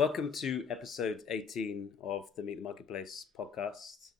Welcome to episode 18 of the Meet the Marketplace podcast.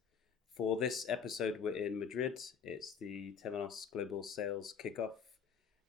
For this episode, we're in Madrid. It's the Temenos Global Sales Kickoff,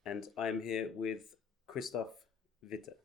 and I'm here with Christoph Witte.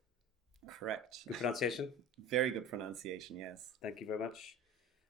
Correct. Good pronunciation? Very good pronunciation, yes. Thank you very much.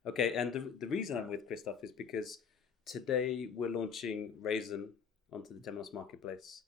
Okay, and the, the reason I'm with Christoph is because today we're launching Raisin onto the Temenos Marketplace.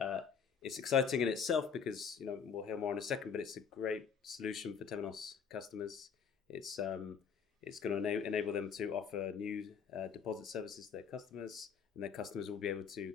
Uh, it's exciting in itself because you know we'll hear more in a second, but it's a great solution for Temenos customers. It's um, it's going to ena- enable them to offer new uh, deposit services to their customers, and their customers will be able to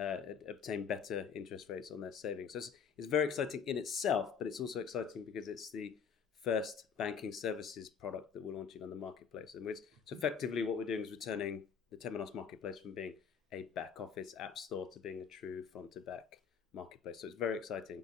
uh, obtain better interest rates on their savings. So it's, it's very exciting in itself, but it's also exciting because it's the first banking services product that we're launching on the marketplace. And it's, so effectively, what we're doing is returning the Temenos marketplace from being a back office app store to being a true front to back marketplace. So it's very exciting.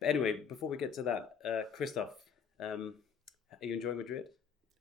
But anyway, before we get to that, uh, Christoph, um, are you enjoying Madrid?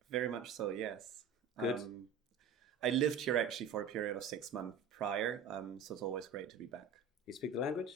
Very much so, yes. Good. Um, I lived here actually for a period of six months prior, um, so it's always great to be back. You speak the language?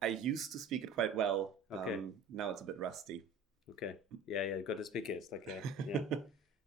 I used to speak it quite well. Okay. Um, now it's a bit rusty. Okay. Yeah, yeah, you've got to speak it. It's like a, yeah,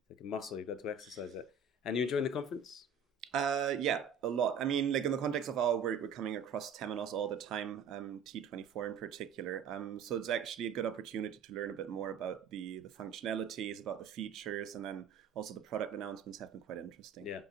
like a muscle. You've got to exercise it. And you enjoying the conference? Uh, yeah, a lot. I mean, like in the context of our work, we're coming across Temenos all the time, um, T24 in particular. Um, so it's actually a good opportunity to learn a bit more about the the functionalities, about the features, and then also the product announcements have been quite interesting. Yeah.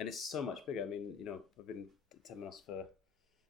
And it's so much bigger. I mean, you know, I've been Temenos for,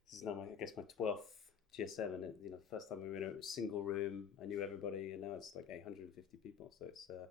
this is now, my, I guess, my 12th GSM. And, you know, first time we were in a single room, I knew everybody, and now it's like 850 people. So it's, uh,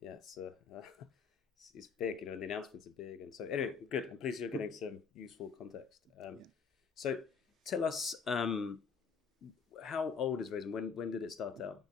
yeah, it's, uh, it's, it's big, you know, and the announcements are big. And so, anyway, good. I'm pleased you're getting some useful context. Um, Yeah. So tell us, um, how old is Raisin? When, when did it start out?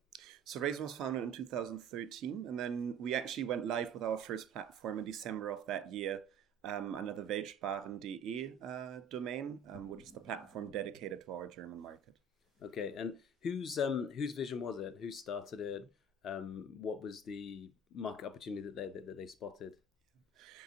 So Raisin was founded in 2013, and then we actually went live with our first platform in December of that year um, under the Weltsparen.de uh, domain, um, which is the platform dedicated to our German market. Okay, and whose um, whose vision was it? Who started it? Um, what was the market opportunity that they that, that they spotted?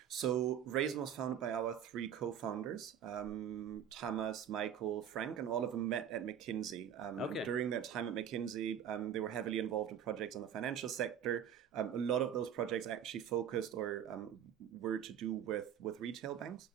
So Raisin was founded by our three co-founders, um, Thomas, Michael, Frank, and all of them met at McKinsey. Um, Okay. During their time at McKinsey, um, they were heavily involved in projects on the financial sector. Um, a lot of those projects actually focused or um, were to do with with retail banks.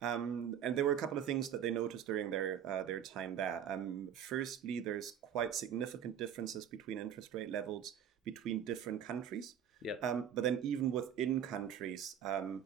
Um, and there were a couple of things that they noticed during their uh, their time there. Um, firstly, there's quite significant differences between interest rate levels between different countries. Yeah. Um, but then even within countries, um,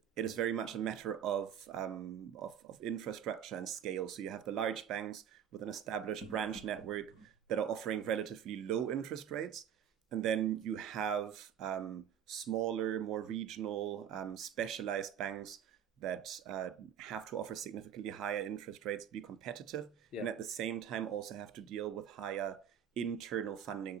it is very much a matter of, um, of of infrastructure and scale. So you have the large banks with an established branch network that are offering relatively low interest rates, and then you have um, smaller, more regional, um, specialized banks that uh, have to offer significantly higher interest rates to be competitive, Yeah. and at the same time also have to deal with higher internal funding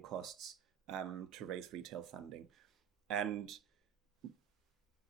costs um, to raise retail funding. And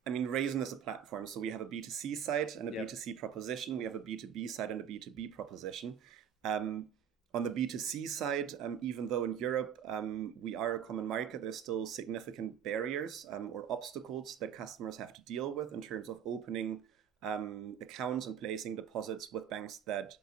I mean, Raisin is a platform, so we have a B2C side and a Yep. B2C proposition. We have a B2B side and a B2B proposition. Um, on the B2C side, um, even though in Europe um, we are a common market, there's still significant barriers um, or obstacles that customers have to deal with in terms of opening um, accounts and placing deposits with banks that,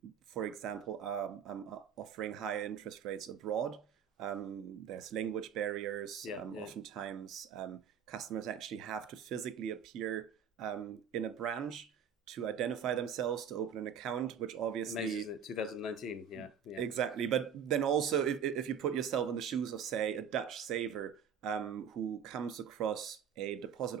for example, are, um, are offering higher interest rates abroad. Um, there's language barriers. Yeah, um, yeah. Oftentimes, um, customers actually have to physically appear um, in a branch to identify themselves to open an account, which obviously Amazing, isn't 2019. Yeah, yeah. Exactly, but then also if, if you put yourself in the shoes of, say, a Dutch saver um, who comes across a deposit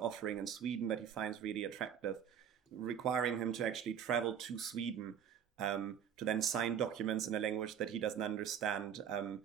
offering in Sweden that he finds really attractive, requiring him to actually travel to Sweden um, to then sign documents in a language that he doesn't understand, um,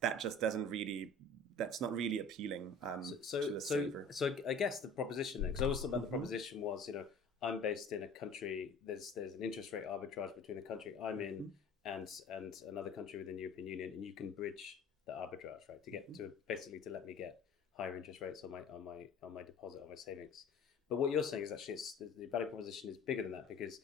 that just doesn't really. That's not really appealing um, So, to so, the so, saver. so I guess the proposition then, because I was about the Mhm. proposition was, you know, I'm based in a country. There's there's an interest rate arbitrage between the country I'm in Mm-hmm. and and another country within the European Union, and you can bridge the arbitrage, right, to get to basically to let me get higher interest rates on my on my on my deposit on my savings. But what you're saying is actually it's, the, the value proposition is bigger than that because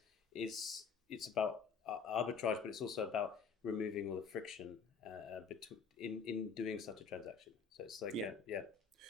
it's it's about uh, arbitrage, but it's also about removing all the friction uh, between in in doing such a transaction. So it's like yeah, Yeah. yeah,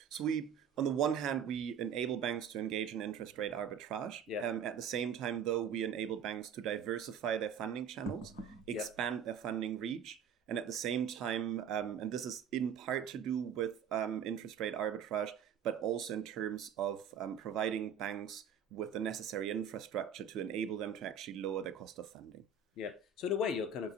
So we, on the one hand, we enable banks to engage in interest rate arbitrage. Yeah. Um, at the same time, though, we enable banks to diversify their funding channels, expand their funding reach, and at the same time, um, and this is in part to do with um, interest rate arbitrage, but also in terms of um, providing banks with the necessary infrastructure to enable them to actually lower their cost of funding. Yeah. So in a way, you're kind of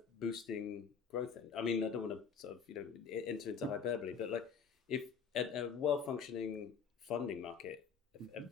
boosting growth. Then. I mean, I don't want to sort of you know enter into hyperbole, but like if a, a well-functioning funding market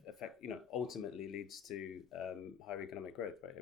effect, you know, ultimately leads to um, higher economic growth, right?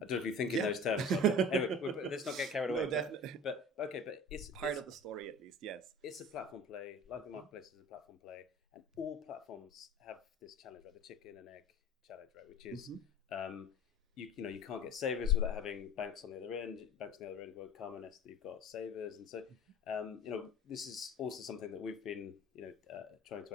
I don't know if you think in Yeah. those terms. anyway, let's not get carried away. No, definitely. But okay, but it's Part it's, of the story, at least, yes. it's a platform play. Like the marketplace is a platform play, and all platforms have this challenge, right? The chicken and egg challenge, right? Which is Mhm. um, you you know you can't get savers without having banks on the other end. Banks on the other end won't come unless you've got savers, and so um, you know this is also something that we've been you know uh, trying to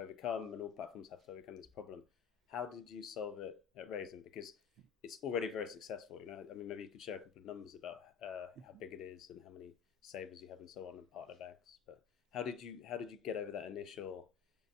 overcome, and all platforms have to overcome this problem. How did you solve it at Raisin? Because it's already very successful. You know, I mean, maybe you could share a couple of numbers about uh, how big it is and how many savers you have and so on, and partner banks. But how did you how did you get over that initial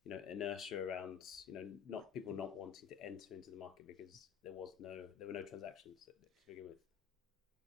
you know inertia around you know not people not wanting to enter into the market because there was no there were no transactions to begin with.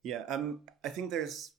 Yeah, um, I think there's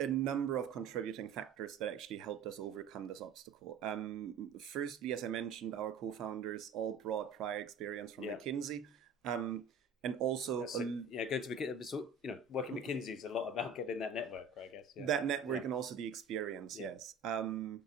a number of contributing factors that actually helped us overcome this obstacle. Um, firstly, as I mentioned, our co-founders all brought prior experience from Yeah. McKinsey, um, and also So, a- yeah, go to McKinsey. So, you know, working McKinsey is a lot about getting that network, I guess. Yeah. that network Yeah. and also the experience. Yeah. Yes, um,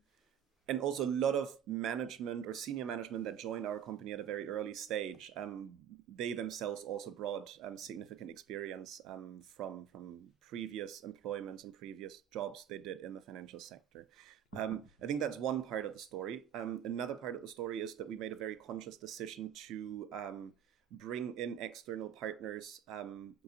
and also a lot of management or senior management that joined our company at a very early stage. Um, they themselves also brought um, significant experience um, from from previous employments and previous jobs they did in the financial sector. Um, I think that's one part of the story. Um, another part of the story is that we made a very conscious decision to um, bring in external partners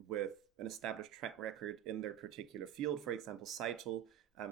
with an established track record in their particular field. For example, Sitel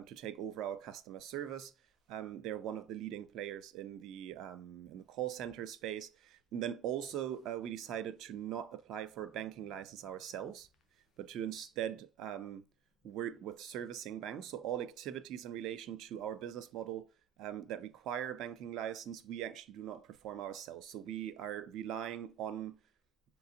to take over our customer service. Um, they're one of the leading players in the um, in the call center space. And then also uh, we decided to not apply for a banking license ourselves, but to instead um, work with servicing banks. So all activities in relation to our business model um, that require a banking license, we actually do not perform ourselves. So we are relying on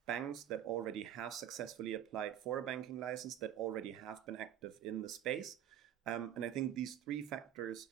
banks that already have successfully applied for a banking license, that already have been active in the space. Um, and I think these three factors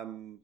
um,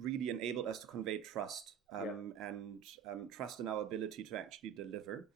really enabled us to convey trust um, and um, trust in our ability to actually deliver.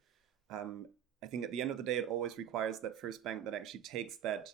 Um, I think at the end of the day, it always requires that first bank that actually takes that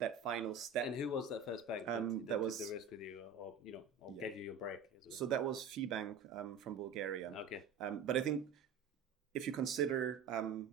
that final step. and who was that first bank that, Um, that, that took was- the risk with you, or you know, or Yeah. gave you your break? so that was Fibank um, from Bulgaria. okay, Um, but I think if you consider um,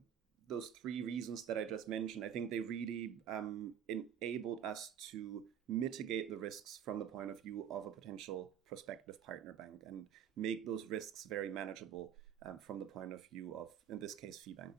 those three reasons that I just mentioned, I think they really um, enabled us to mitigate the risks from the point of view of a potential prospective partner bank and make those risks very manageable um, from the point of view of, in this case, Fibank.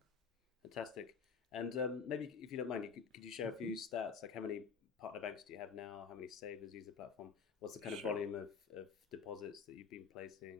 fantastic. And um, maybe if you don't mind, could, could you share a few stats, like how many partner banks do you have now? How many savers use the platform? What's the kind of Sure. volume of, of deposits that you've been placing?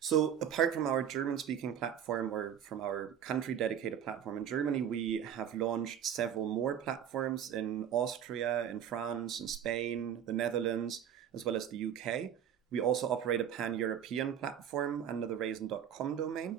So, apart from our German speaking platform or from our country dedicated platform in Germany, we have launched several more platforms in Austria, in France, in Spain, the Netherlands, as well as the UK. We also operate a pan European platform under the raisin.com domain.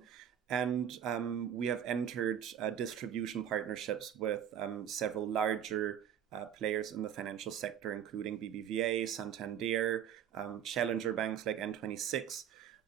And um, we have entered uh, distribution partnerships with um, several larger uh, players in the financial sector, including BBVA, Santander, um, challenger banks like N26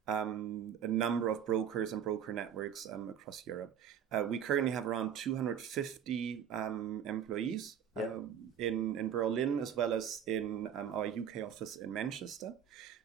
um, a number of brokers and broker networks um, across Europe. Uh, we currently have around 250 um, employees Yeah. um, in, in Berlin as well as in um, our UK office in Manchester.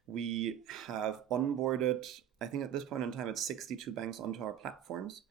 We have onboarded, I think at this point in time, it's 62 banks onto our platforms.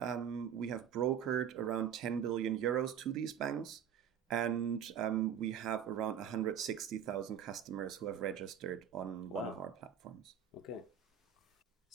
Um, we have brokered around 10 billion euros to these banks. And um, we have around 160,000 customers who have registered on one of our platforms. Okay.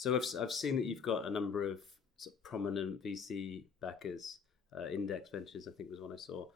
So I've, I've seen that you've got a number of, sort of prominent VC backers. Uh, Index Ventures, I think, was one I saw.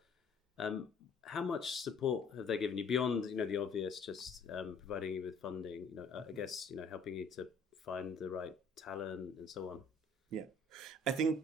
Um, how much support have they given you beyond, you know, the obvious, just um, providing you with funding? You know, I guess you know, helping you to find the right talent and so on. Yeah, I think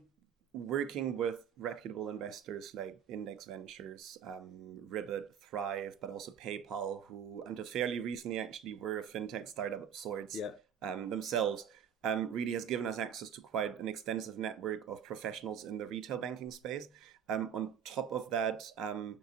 working with reputable investors like Index Ventures, um, Ribbit, Thrive, but also PayPal, who until fairly recently actually were a fintech startup of sorts um, themselves, um, really has given us access to quite an extensive network of professionals in the retail banking space. Um, on top of that, um,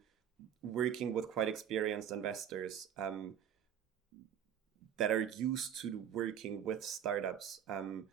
working with quite experienced investors um, that are used to working with startups um,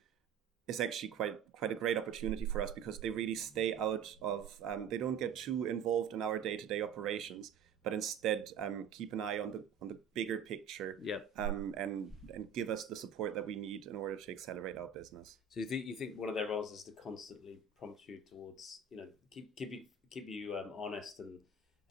is actually quite quite a great opportunity for us because they really stay out of um, they don't get too involved in our day to day operations but instead um, keep an eye on the on the bigger picture Yep. um, and and give us the support that we need in order to accelerate our business. So you think you think one of their roles is to constantly prompt you towards you know keep keep you keep you um, honest and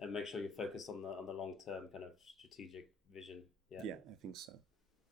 and make sure you're focused on the on the long term kind of strategic vision. Yeah. Yeah, I think so.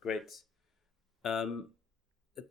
Great. Um,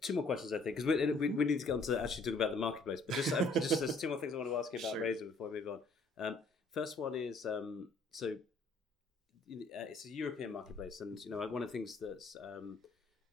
two more questions, I think, because we, we, we need to get on to actually talk about the marketplace. But just, uh, just there's two more things I want to ask you about Sure. Raisin before we move on. Um, first one is um, so uh, it's a European marketplace, and you know one of the things that's um,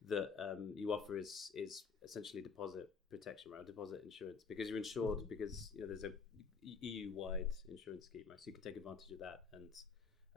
that um, you offer is is essentially deposit protection, right? Deposit insurance because you're insured because you know there's a EU wide insurance scheme, right? So you can take advantage of that, and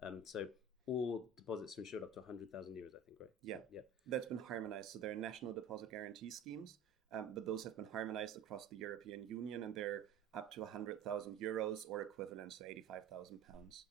um, so all deposits are insured up to 100,000 euros, I think, right? Yeah. Yeah. That's been harmonized. So there are national deposit guarantee schemes, um, but those have been harmonized across the European Union and they're up to 100,000 euros or equivalent to 85,000 pounds.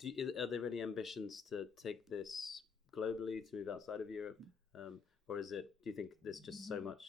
Do you, are there any ambitions to take this globally to move outside of Europe, um, or is it? Do you think there's just so much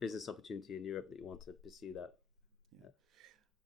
business opportunity in Europe that you want to pursue that? Yeah.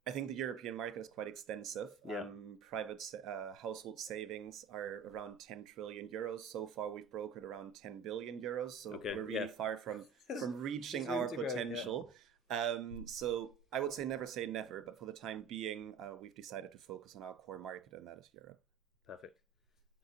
I think the European market is quite extensive. Yeah. Um, private uh, household savings are around 10 trillion euros. So far, we've brokered around 10 billion euros. So Okay, we're really yeah. far from, from reaching our potential. go, yeah. Um, so I would say never say never, but for the time being, uh, we've decided to focus on our core market, and that is Europe. Perfect.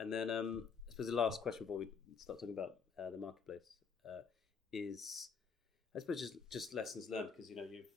And then um, I suppose the last question before we start talking about uh, the marketplace uh, is, I suppose just just lessons learned because you know you've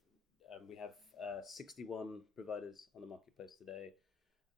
um, we have uh, 61 providers on the marketplace today.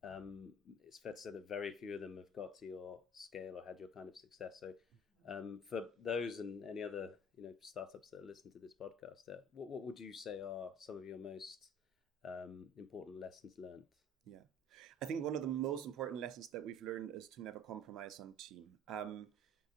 Um, it's fair to say that very few of them have got to your scale or had your kind of success. So, um, for those and any other you know startups that listen to this podcast, uh, what what would you say are some of your most um, important lessons learned? Yeah. I think one of the most important lessons that we've learned is to never compromise on team. Um,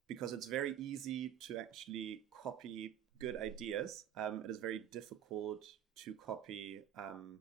because it's very easy to actually copy good ideas. Um, it is very difficult to copy um,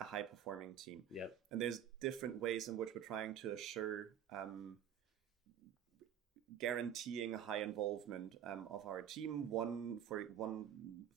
a high performing team. Yep. And there's different ways in which we're trying to assure um, guaranteeing high involvement um, of our team. One for one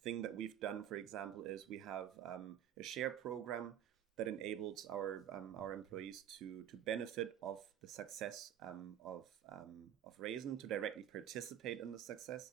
thing that we've done, for example, is we have um, a share program that enables our um, our employees to to benefit of the success um, of um, of Raisin to directly participate in the success.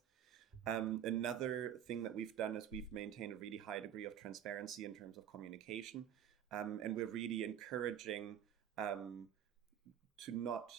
Um, another thing that we've done is we've maintained a really high degree of transparency in terms of communication, and we're really encouraging to not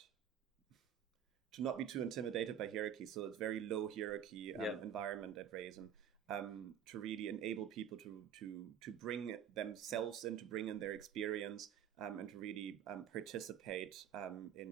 to not be too intimidated by hierarchy. So it's very low hierarchy um, Yeah. environment at Raisin um, to really enable people to to to bring themselves in, to bring in their experience, um, and to really um, participate um, in,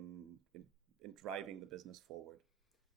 in in driving the business forward.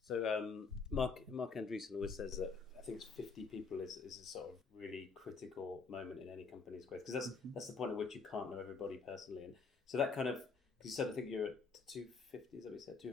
So um, Marc Marc Andreessen always says that I think it's fifty people is, is a sort of really critical moment in any company's growth because that's Mhm. that's the point at which you can't know everybody personally, and so that kind of you said I think you're at two fifty, is that what you said two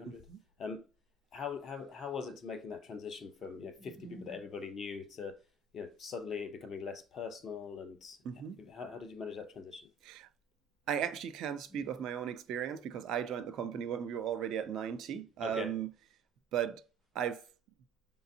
Um, how how how was it to making that transition from you know fifty people that everybody knew to you know suddenly becoming less personal and Mhm. how, how did you manage that transition? I actually can't speak of my own experience because I joined the company when we were already at 90. Okay. Um, but I've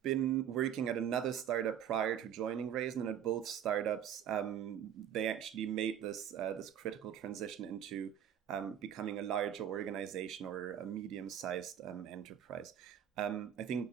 been working at another startup prior to joining Raisin, and at both startups, um, they actually made this uh, this critical transition into um, becoming a larger organization or a medium-sized um, enterprise. Um, I think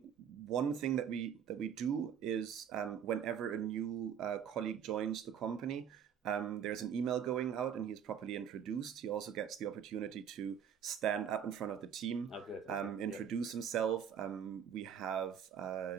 one thing that we that we do is um, whenever a new uh, colleague joins the company, um, there's an email going out and he's properly introduced. He also gets the opportunity to stand up in front of the team, Oh, good. um, Okay, yeah. introduce himself. Um, we have uh,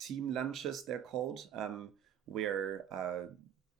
team lunches, they're called, um, where uh,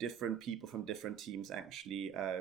different people from different teams actually uh,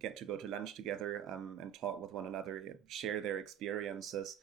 get to go to lunch together um, and talk with one another, share their experiences.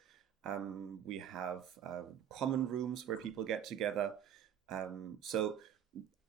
Um, we have uh, common rooms where people get together. Um, so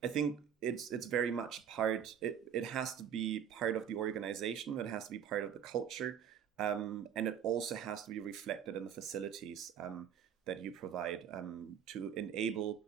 I think it's it's very much part. It it has to be part of the organization. It has to be part of the culture, um, and it also has to be reflected in the facilities um, that you provide um, to enable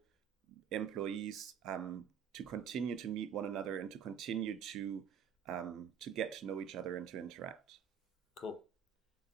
employees um, to continue to meet one another and to continue to um, to get to know each other and to interact. Cool.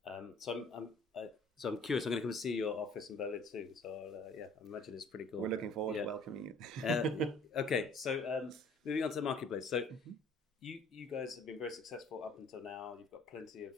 Um, so I'm, I'm I, so I'm curious. I'm going to come see your office in Berlin soon. So I'll, uh, yeah, I imagine it's pretty cool. We're looking forward Yeah. to welcoming you. uh, okay, so um, moving on to the marketplace. So Mhm. you you guys have been very successful up until now. You've got plenty of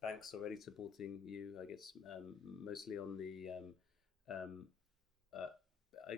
banks already supporting you. I guess um, mostly on the um, um, uh,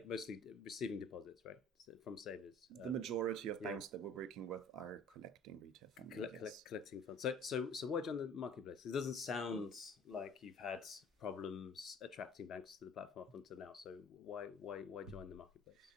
Mostly receiving deposits, right, So from savers. the Um, majority of yeah. banks that we're working with are collecting retail collect, yes. collect, collecting funds. So, so, so why join the marketplace? It doesn't sound like you've had problems attracting banks to the platform up until now. So, why, why, why join the marketplace?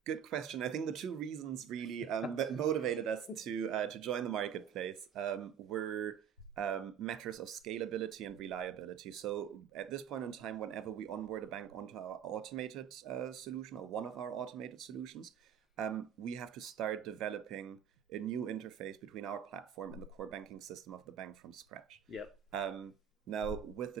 Good question. I think the two reasons really um, that motivated us to uh, to join the marketplace um, were um, matters of scalability and reliability. So at this point in time, whenever we onboard a bank onto our automated uh, solution or one of our automated solutions, um, we have to start developing a new interface between our platform and the core banking system of the bank from scratch. Yep. Um, now, with the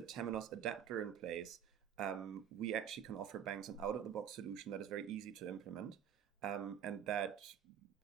Temenos adapter in place, um, we actually can offer banks an out of the box solution that is very easy to implement um, and that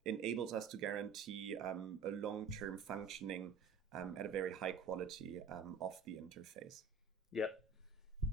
enables us to guarantee um, a long term functioning um, at a very high quality um, of the interface. Yep.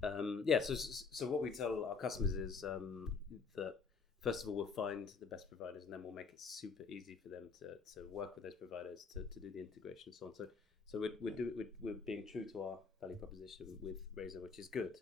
Um, yeah. So, so what we tell our customers is um, that first of all we'll find the best providers, and then we'll make it super easy for them to, to work with those providers to, to do the integration and so on. So, so we're we're, do, we're we're being true to our value proposition with Raisin, which is good.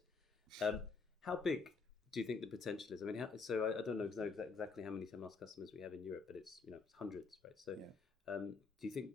Um, how big do you think the potential is? I mean, how, so I, I don't know exa- exa- exactly how many Temenos customers we have in Europe, but it's you know it's hundreds, right? So, Yeah. um, do you think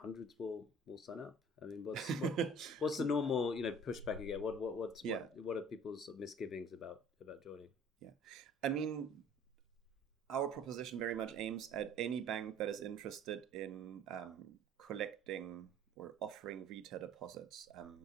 hundreds will will sign up? I mean, what's what, what's the normal you know pushback again? What what what's Yeah. what, what are people's misgivings about about joining? Yeah, I mean, our proposition very much aims at any bank that is interested in um, collecting or offering retail deposits um,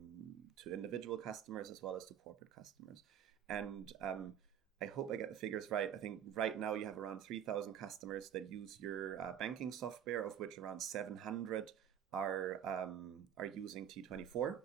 to individual customers as well as to corporate customers. And um, I hope I get the figures right. I think right now you have around 3,000 customers that use your uh, banking software, of which around 700 are um, are using T24.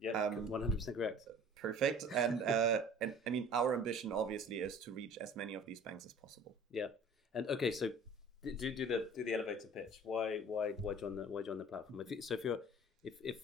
Yeah, Um, one hundred percent correct. Perfect. And uh, and I mean, our ambition obviously is to reach as many of these banks as possible. Yeah, and okay, so do do the do the elevator pitch. Why why why join the why join the platform? If so if you're if if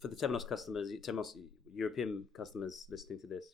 for the Temenos customers, Temenos European customers listening to this,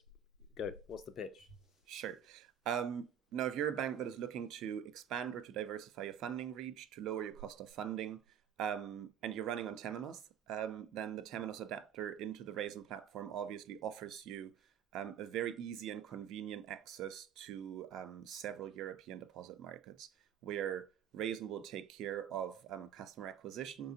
go. What's the pitch? Sure. Um, now, if you're a bank that is looking to expand or to diversify your funding reach, to lower your cost of funding, um, and you're running on Temenos, um, then the Temenos adapter into the Raisin platform obviously offers you um, a very easy and convenient access to um, several European deposit markets where Raisin will take care of um, customer acquisition,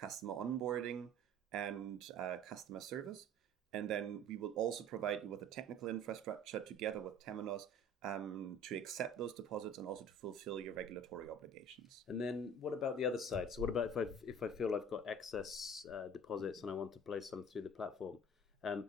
customer onboarding, and uh, customer service. And then we will also provide you with a technical infrastructure together with Temenos um, to accept those deposits and also to fulfill your regulatory obligations. And then what about the other side? So what about if I if I feel I've got excess uh, deposits and I want to place some through the platform? Um,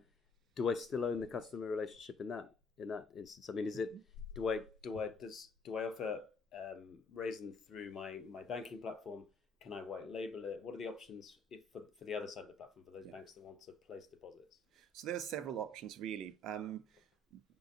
do I still own the customer relationship in that in that instance? I mean, is it do I do I does do I offer um, Raisin through my my banking platform? Can I white label it? What are the options if for, for the other side of the platform for those Yeah. banks that want to place deposits? So there's several options really, um,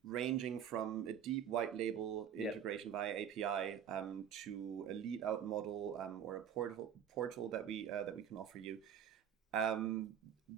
ranging from a deep white label integration via API um, to a lead out model um, or a portal portal that we uh, that we can offer you. Um,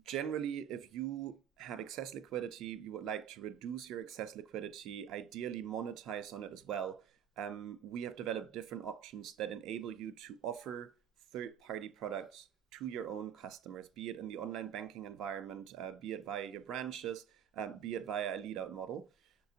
generally, if you have excess liquidity, you would like to reduce your excess liquidity, ideally monetize on it as well. Um, we have developed different options that enable you to offer third party products to your own customers, be it in the online banking environment, uh, be it via your branches, um, be it via a lead out model.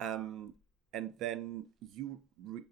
Um, and then you re-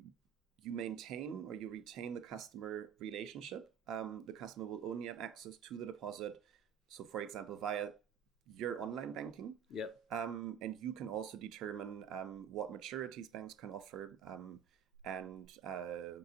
you maintain or you retain the customer relationship. Um, the customer will only have access to the deposit. So, for example, via your online banking, Yep. um, and you can also determine um, what maturities banks can offer um, and uh,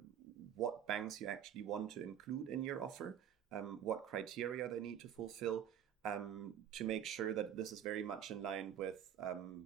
what banks you actually want to include in your offer, um, what criteria they need to fulfill um, to make sure that this is very much in line with um,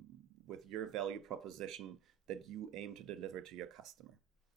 with your value proposition that you aim to deliver to your customer.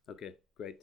Okay, great.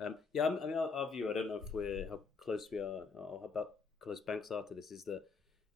Um, yeah, I'm- mean, our, our view. I don't know if we're how close we are or how about close banks are to this. Is that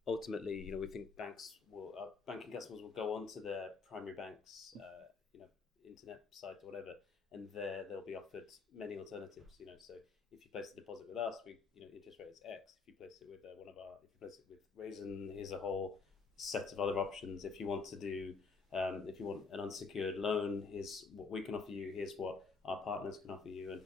ultimately, you know, we think banks will, uh, banking customers will go on to their primary banks, uh, you know, internet site or whatever, and there they'll be offered many alternatives. You know, so if you place a deposit with us, we you know interest rate is X. If you place it with uh, one of our, if you place it with Raisin, here's a whole set of other options. If you want to do, um, if you want an unsecured loan, here's what we can offer you. Here's what our partners can offer you. And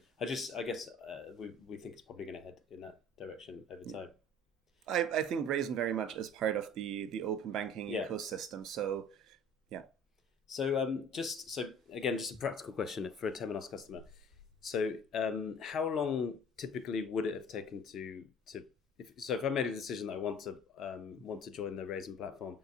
I just, I guess, uh, we we think it's probably going to head in that direction over time. I, I think Raisin very much is part of the the open banking Yeah. ecosystem. So yeah. So um, just so again, just a practical question for a Temenos customer. So um, how long typically would it have taken to to if, so if I made a decision that I want to um, want to join the Raisin platform,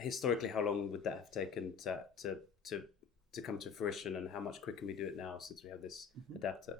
historically, how long would that have taken to to to to come to fruition, and how much quicker can we do it now since we have this adapter?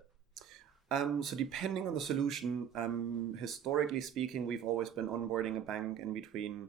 Um, so depending on the solution, um, historically speaking, we've always been onboarding a bank in between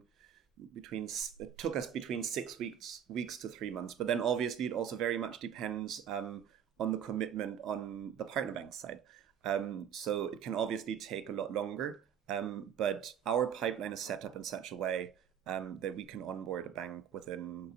between it took us between six weeks weeks to three months. But then obviously it also very much depends um, on the commitment on the partner bank side. Um, so it can obviously take a lot longer. Um, but our pipeline is set up in such a way um, that we can onboard a bank within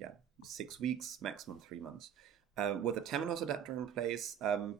yeah six weeks, maximum three months. Uh, with a Temenos adapter in place, um,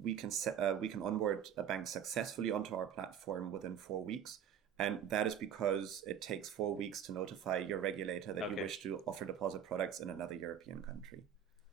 we can set, uh, we can onboard a bank successfully onto our platform within four weeks, and that is because it takes four weeks to notify your regulator that you wish to offer deposit products in another European country.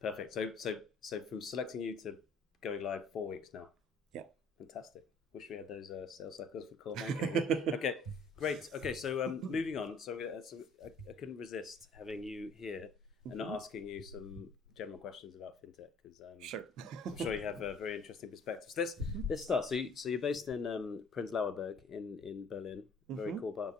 Perfect. So so so from selecting you to going live four weeks now. Yeah. Fantastic. Wish we had those uh, sales cycles for core banking. okay, great. Okay, so um, moving on. So, uh, so I, I couldn't resist having you here and not asking you some general questions about fintech because um, Sure. I'm sure you have a very interesting perspectives. Let's let's start. So, you, so you're based in um, Prenzlauer Berg in in Berlin, very Mhm. cool part of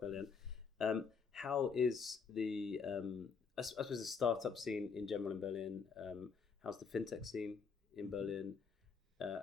Berlin. Um, how is the um, I, I suppose the startup scene in general in Berlin? Um, how's the fintech scene in Berlin? Uh,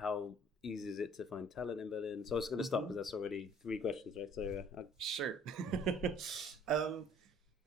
how easy is it to find talent in Berlin? So I was going to start Mhm. because that's already three questions, right? So uh, Sure. um,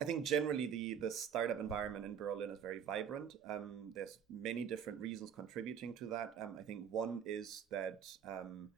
I think generally the, the startup environment in Berlin is very vibrant. Um, there's many different reasons contributing to that. Um, I think one is that um,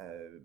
uh,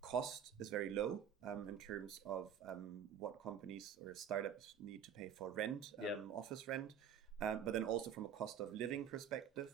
cost is very low um, in terms of um, what companies or startups need to pay for rent, um, Yep. office rent, um, but then also from a cost of living perspective.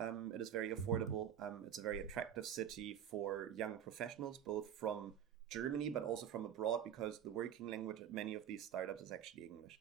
Um, it is very affordable. Um, it's a very attractive city for young professionals, both from Germany but also from abroad, because the working language at many of these startups is actually English.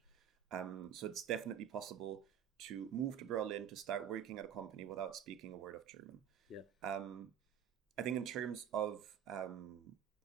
Um, so it's definitely possible to move to Berlin to start working at a company without speaking a word of German. Yeah. Um, I think in terms of um,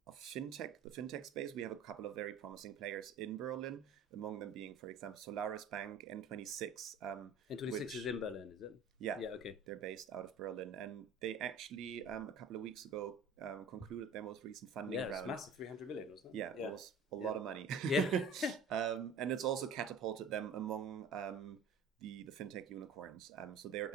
of fintech, the fintech space, we have a couple of very promising players in Berlin. Among them being, for example, Solaris Bank, N26. Um, N26 Which- is in Berlin, is it? yeah, Yeah. Okay. they're based out of Berlin, and they actually um, a couple of weeks ago um, concluded their most recent funding Yeah, round. massive, 300 million, wasn't it? Yeah, Yeah. it was a Yeah. lot of money. Yeah. um, and it's also catapulted them among um, the the fintech unicorns. Um, so they're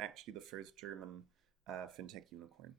actually the first German uh, fintech unicorn.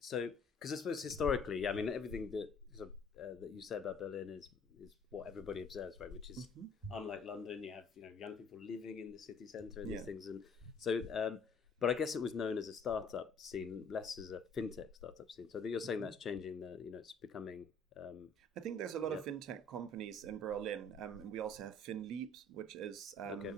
So, because I suppose historically, I mean, everything that sort of, uh, that you said about Berlin is is what everybody observes, right? Which is unlike London, you have you know young people living in the city centre and these things, and so. Um, but I guess it was known as a startup scene, less as a fintech startup scene. So that you're saying that's changing. The you know it's becoming. Um, I think there's a lot of fintech companies in Berlin, um, and we also have FinLeap, which is um, Okay.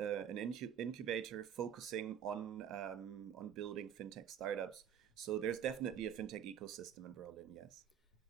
uh, an incu- incubator focusing on um, on building fintech startups. So there's definitely a fintech ecosystem in Berlin. Yes.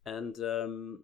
and um,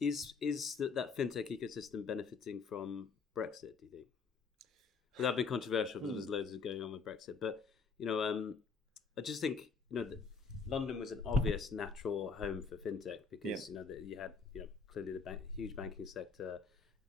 is is that, that fintech ecosystem benefiting from Brexit? Do you think? That'd be controversial, because Hmm. there's loads of going on with Brexit, but you know, um, I just think you know that London was an obvious natural home for fintech because Yeah. you know that you had you know clearly the bank, huge banking sector,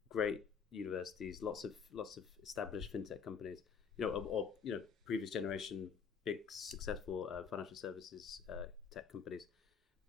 great universities, lots of lots of established fintech companies, you know, or, or you know previous generation big successful uh, financial services uh, tech companies,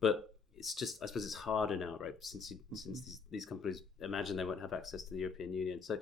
but it's just I suppose it's harder now, right? Since you, since these, these companies imagine they won't have access to the European Union, so.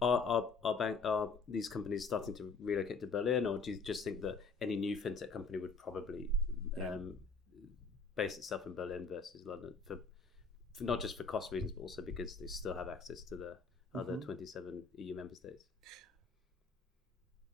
Are, are, are, bank, are these companies starting to relocate to Berlin, or do you just think that any new fintech company would probably Yeah. um, base itself in Berlin versus London for, for not just for cost reasons, but also because they still have access to the other Mhm. 27 EU member states?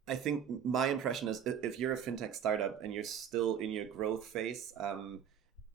I think my impression is if you're a fintech startup and you're still in your growth phase, um,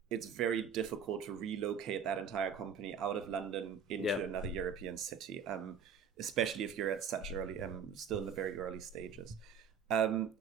it's very difficult to relocate that entire company out of London into Yeah. another European city. Um, especially if you're at such early, um, still in the very early stages. Um,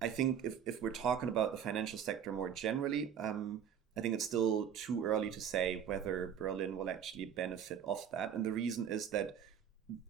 I think if, if we're talking about the financial sector more generally, um, I think it's still too early to say whether Berlin will actually benefit off that. And the reason is that,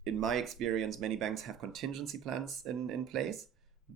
in my experience, many banks have contingency plans in, in place.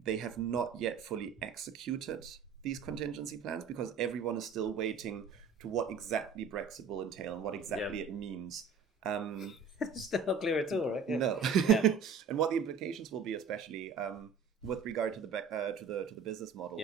They have not yet fully executed these contingency plans because everyone is still waiting to what exactly Brexit will entail and what exactly yeah. it means. Um, it's not clear at all, right? Yeah. No, yeah. and what the implications will be, especially um, with regard to the uh, to the to the business model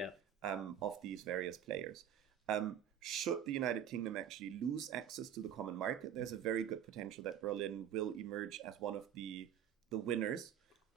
um, of these various players. Um, should the United Kingdom actually lose access to the common market, there's a very good potential that Berlin will emerge as one of the the winners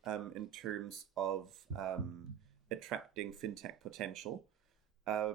um, in terms of um, attracting fintech potential. Uh,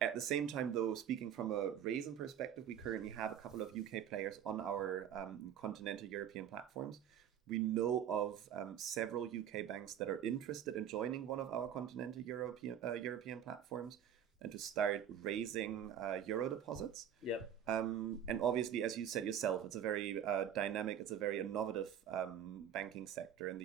at the same time, though, speaking from a Raisin perspective, we currently have a couple of UK players on our um, continental European platforms. We know of um, several UK banks that are interested in joining one of our continental European uh, European platforms and to start raising uh, euro deposits. Yep. Um, and obviously, as you said yourself, it's a very uh, dynamic, it's a very innovative um, banking sector in the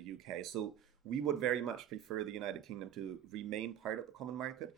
UK. So we would very much prefer the United Kingdom to remain part of the common market,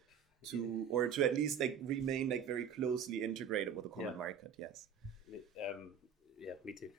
to or to at least like remain like very closely integrated with the common yeah. market. Yes. Um, yeah, me too.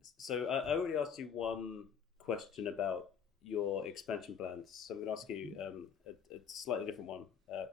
so I, I already asked you one question about your expansion plans. So I'm going to ask you um, a, a, slightly different one. Uh,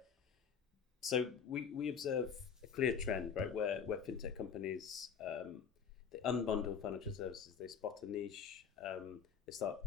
so we, we observe a clear trend, right, where, where fintech companies um, they unbundle financial services, they spot a niche, um, they start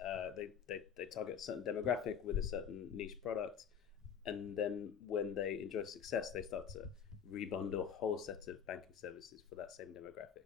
uh, they, they, they target a certain demographic with a certain niche product, and then when they enjoy success, they start to rebundle a whole set of banking services for that same demographic.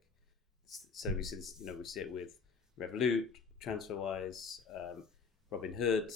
So we this, you know, we see it with Revolut, TransferWise, um, Robinhood.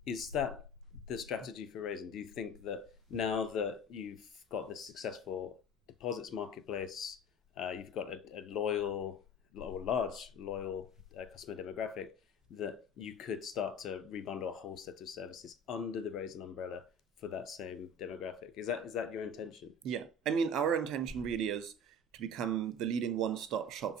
Is that the strategy for Raisin? Do you think that now that you've got this successful deposits marketplace, uh, you've got a, a, loyal or large loyal uh, customer demographic, that you could start to rebundle a whole set of services under the Raisin umbrella for that same demographic. Is that is that your intention? Yeah, I mean, our intention really is to become the leading one-stop shop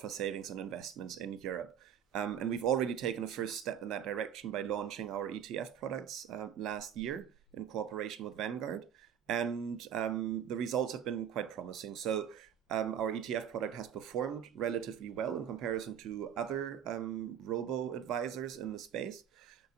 for savings and investments in Europe. Um, and we've already taken a first step in that direction by launching our ETF products uh, last year in cooperation with Vanguard. And um, the results have been quite promising. So, um, our ETF product has performed relatively well in comparison to other um, robo advisors in the space.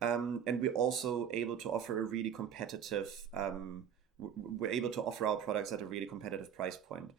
Um, and we're also able to offer a really competitive, um, we're able to offer our products at a really competitive price point.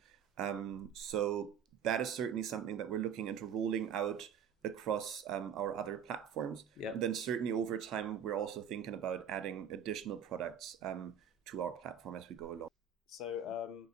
so, that is certainly something that we're looking into rolling out across um, our other platforms. Yeah. Then certainly over time, we're also thinking about adding additional products um, to our platform as we go along. So, um,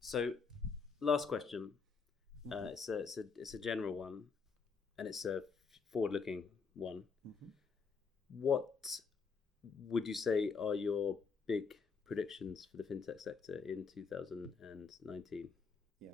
so last question. Uh, it's a it's a it's a general one, and it's a forward-looking one. Mm-hmm. What would you say are your big predictions for the fintech sector in 2019? Yeah.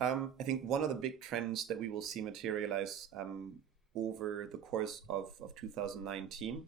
Um, I think one of the big trends that we will see materialize um, over the course of, of 2019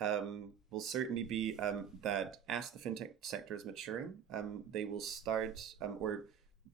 um, will certainly be um, that as the fintech sector is maturing, um, they will start um, or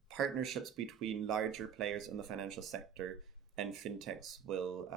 partnerships between larger players in the financial sector and fintechs will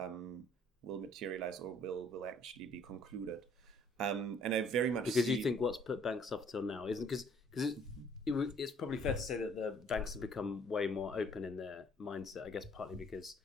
will materialize or will will actually be concluded. and I very much because see... you think what's put banks off till now isn't because because it, it's probably fair to say that the banks have become way more open in their mindset. I guess partly because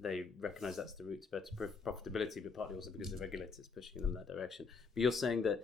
they recognise that's the route to better profitability, but partly also because the regulators pushing them that direction. But you're saying that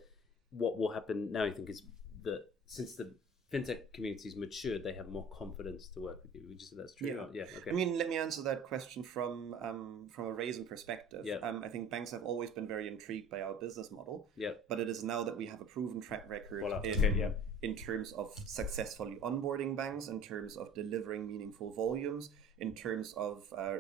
what will happen now, you think, is that since the fintech communities matured, they have more confidence to work with you. Would you say that's true? Yeah. yeah. Okay. I mean, let me answer that question from um, from a Raisin perspective. Yeah. Um, I think banks have always been very intrigued by our business model. Yeah. But it is now that we have a proven track record in okay, yeah. in terms of successfully onboarding banks, in terms of delivering meaningful volumes, in terms of uh,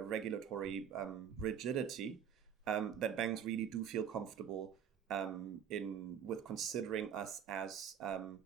regulatory um, rigidity, um, that banks really do feel comfortable um, in with considering us as um,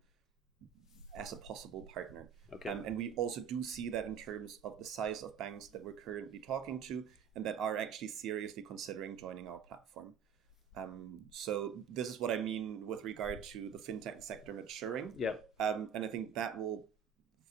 as a possible partner. Okay. Um, and we also do see that in terms of the size of banks that we're currently talking to and that are actually seriously considering joining our platform. Um, so this is what I mean with regard to the fintech sector maturing. Yeah. Um, and I think that will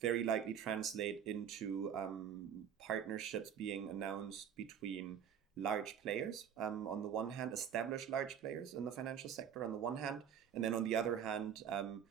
very likely translate into um, partnerships being announced between large players um, on the one hand, established large players in the financial sector on the one hand, and then on the other hand, um,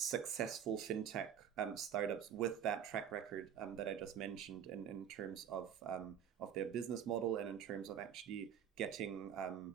successful fintech um, startups with that track record um, that I just mentioned in, in terms of um, of their business model and in terms of actually getting um,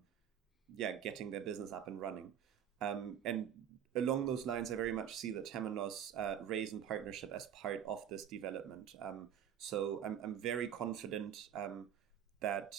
yeah getting their business up and running. Um, and along those lines, I very much see the Temenos uh, Raisin partnership as part of this development. Um, so I'm, I'm very confident that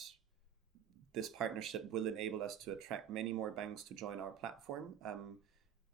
this partnership will enable us to attract many more banks to join our platform.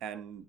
and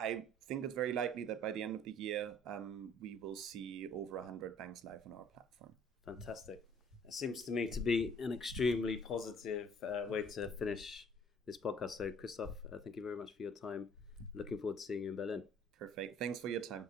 I think it's very likely that by the end of the year, um, we will see over 100 banks live on our platform. Fantastic. It seems to me to be an extremely positive uh, way to finish this podcast. So, Christoph, uh, thank you very much for your time. Looking forward to seeing you in Berlin. Perfect. Thanks for your time.